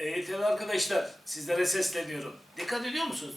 EYT'li arkadaşlar sizlere sesleniyorum. Dikkat ediyor musunuz?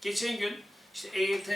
Geçen gün işte EYT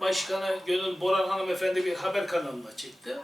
Başkanı Gönül Boran hanımefendi bir haber kanalına çıktı.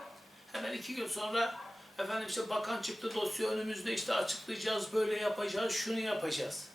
Hemen iki gün sonra efendim işte bakan çıktı dosya önümüzde işte açıklayacağız, böyle yapacağız, şunu yapacağız.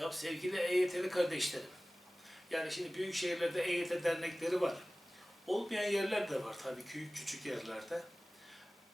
Ya sevgili EYT'li kardeşlerim. Yani şimdi büyük şehirlerde EYT dernekleri var. Olmayan yerler de var tabii küçük küçük yerlerde.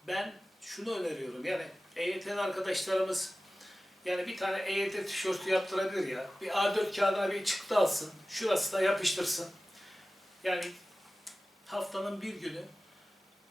Ben şunu öneriyorum yani EYT'li arkadaşlarımız yani bir tane EYT tişörtü yaptırabilir ya. Bir A4 kağıdına bir çıktı alsın. Şurası da yapıştırsın. Yani haftanın bir günü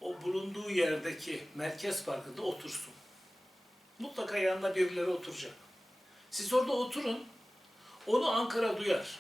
o bulunduğu yerdeki merkez parkında otursun. Mutlaka yanında birileri oturacak. Siz orada oturun. Onu Ankara duyar.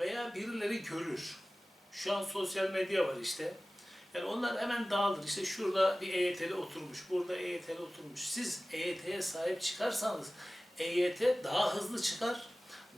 Veya birileri görür. Şu an sosyal medya var işte. Yani onlar hemen dağılır. İşte şurada bir EYT'li oturmuş, burada EYT'li oturmuş. Siz EYT'ye sahip çıkarsanız EYT daha hızlı çıkar,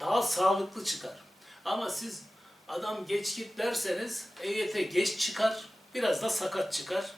daha sağlıklı çıkar. Ama siz adam geç git derseniz EYT geç çıkar, biraz da sakat çıkar.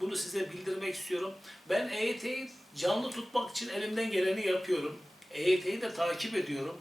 Bunu size bildirmek istiyorum. Ben EYT'yi canlı tutmak için elimden geleni yapıyorum. EYT'yi de takip ediyorum.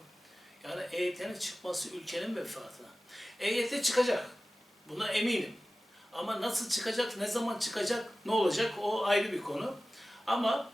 Yani EYT'nin çıkması ülkenin menfaatine. EYT çıkacak. Buna eminim. Ama nasıl çıkacak, ne zaman çıkacak, ne olacak o ayrı bir konu. Ama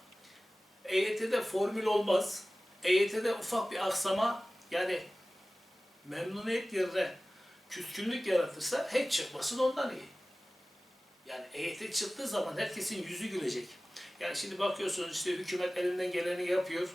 EYT'de formül olmaz. EYT'de ufak bir aksama yani memnuniyet yerine küskünlük yaratırsa hiç çıkmasın ondan iyi. Yani EYT çıktığı zaman herkesin yüzü gülecek. Yani şimdi bakıyorsunuz işte hükümet elinden geleni yapıyor.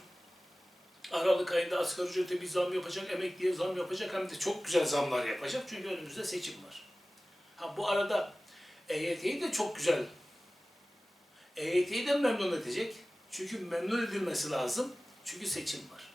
Aralık ayında asgari ücrete bir zam yapacak, emekliye zam yapacak hem de çok güzel zamlar yapacak çünkü önümüzde seçim var. Ha bu arada EYT'yi de çok güzel. EYT'yi de memnun edecek. Çünkü memnun edilmesi lazım. Çünkü seçim var.